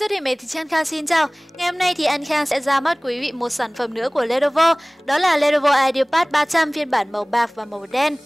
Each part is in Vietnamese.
Siêu thị máy thì An Khang xin chào. Ngày hôm nay thì An Khang sẽ ra mắt quý vị một sản phẩm nữa của Lenovo, đó là Lenovo IdeaPad 300 phiên bản màu bạc và màu đen.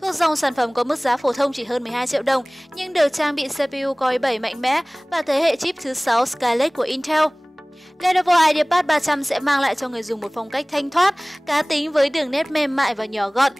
Thuộc dòng sản phẩm có mức giá phổ thông chỉ hơn 12 triệu đồng, nhưng được trang bị CPU Core i7 mạnh mẽ và thế hệ chip thứ 6 Skylake của Intel. Lenovo IdeaPad 300 sẽ mang lại cho người dùng một phong cách thanh thoát, cá tính với đường nét mềm mại và nhỏ gọn.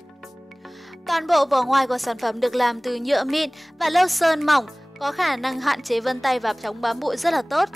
Toàn bộ vỏ ngoài của sản phẩm được làm từ nhựa mịn và lớp sơn mỏng, có khả năng hạn chế vân tay và chống bám bụi rất là tốt.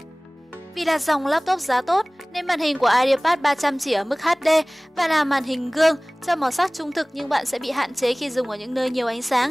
Vì là dòng laptop giá tốt nên màn hình của IdeaPad 300 chỉ ở mức HD và là màn hình gương cho màu sắc trung thực nhưng bạn sẽ bị hạn chế khi dùng ở những nơi nhiều ánh sáng.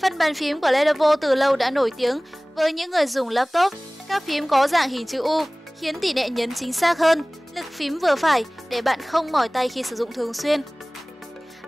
Phần bàn phím của Lenovo từ lâu đã nổi tiếng với những người dùng laptop. Các phím có dạng hình chữ U khiến tỷ lệ nhấn chính xác hơn, lực phím vừa phải để bạn không mỏi tay khi sử dụng thường xuyên.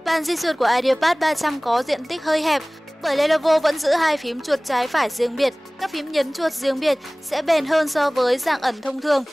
Bàn di chuột của IdeaPad 300 có diện tích hơi hẹp bởi Lenovo vẫn giữ hai phím chuột trái phải riêng biệt, các phím nhấn chuột riêng biệt sẽ bền hơn so với dạng ẩn thông thường.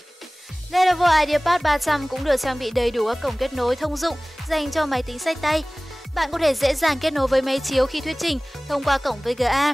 Lenovo IdeaPad 300 cũng được trang bị đầy đủ các cổng kết nối thông dụng dành cho máy tính sách tay. Bạn có thể dễ dàng kết nối với máy chiếu khi thuyết trình thông qua cổng VGA.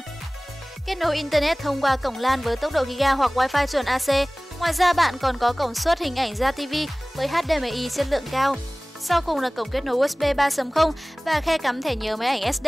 Kết nối Internet thông qua cổng LAN với tốc độ Giga hoặc Wi-Fi chuẩn AC. Ngoài ra bạn còn có cổng xuất hình ảnh ra TV với HDMI chất lượng cao. Sau cùng là cổng kết nối USB 3.0 và khe cắm thẻ nhớ máy ảnh SD.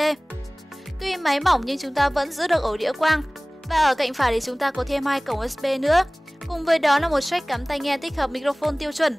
Tuy máy mỏng nhưng chúng ta vẫn giữ được ổ đĩa quang. Và ở cạnh phải thì chúng ta có thêm hai cổng USB nữa. Cùng với đó là một jack cắm tai nghe tích hợp microphone tiêu chuẩn.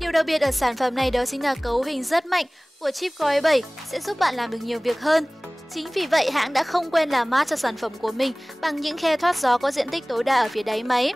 Điều đặc biệt ở sản phẩm này đó chính là cấu hình rất mạnh của chip Core i7 sẽ giúp bạn làm được nhiều việc hơn. Chính vì vậy, hãng đã không quên làm mát cho sản phẩm của mình bằng những khe thoát gió có diện tích tối đa ở phía đáy máy.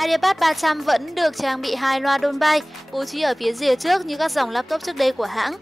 IdeaPad 300 vẫn được trang bị hai loa Dolby bố trí ở phía rìa trước như các dòng laptop trước đây của hãng.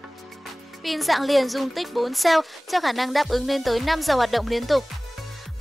Pin dạng liền dung tích 4 cell cho khả năng đáp ứng lên tới 5 giờ hoạt động liên tục.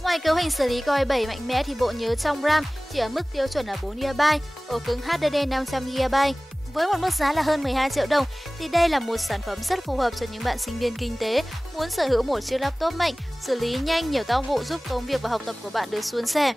Ngoài cấu hình xử lý Core 7 mạnh mẽ thì bộ nhớ trong RAM chỉ ở mức tiêu chuẩn là 4GB, ổ cứng HDD 500GB. Với một mức giá là hơn 12 triệu đồng thì đây là một sản phẩm rất phù hợp cho những bạn sinh viên kinh tế muốn sở hữu một chiếc laptop mạnh, xử lý nhanh nhiều tác vụ giúp công việc và học tập của bạn được suôn sẻ.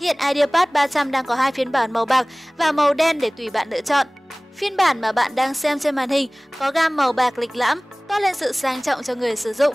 Hiện IdeaPad 300 đang có hai phiên bản màu bạc và màu đen để tùy bạn lựa chọn. Phiên bản mà bạn đang xem trên màn hình có gam màu bạc lịch lãm, toát lên sự sang trọng cho người sử dụng.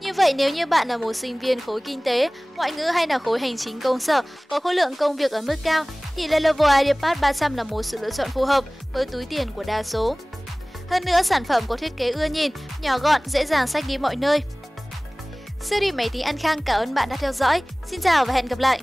Như vậy nếu như bạn là một sinh viên khối kinh tế, ngoại ngữ hay là khối hành chính công sở có khối lượng công việc ở mức cao thì Lenovo IdeaPad 300 là một sự lựa chọn phù hợp với túi tiền của đa số. Hơn nữa, sản phẩm có thiết kế ưa nhìn, nhỏ gọn, dễ dàng xách đi mọi nơi. Series máy tính ăn Khang cảm ơn bạn đã theo dõi. Xin chào và hẹn gặp lại!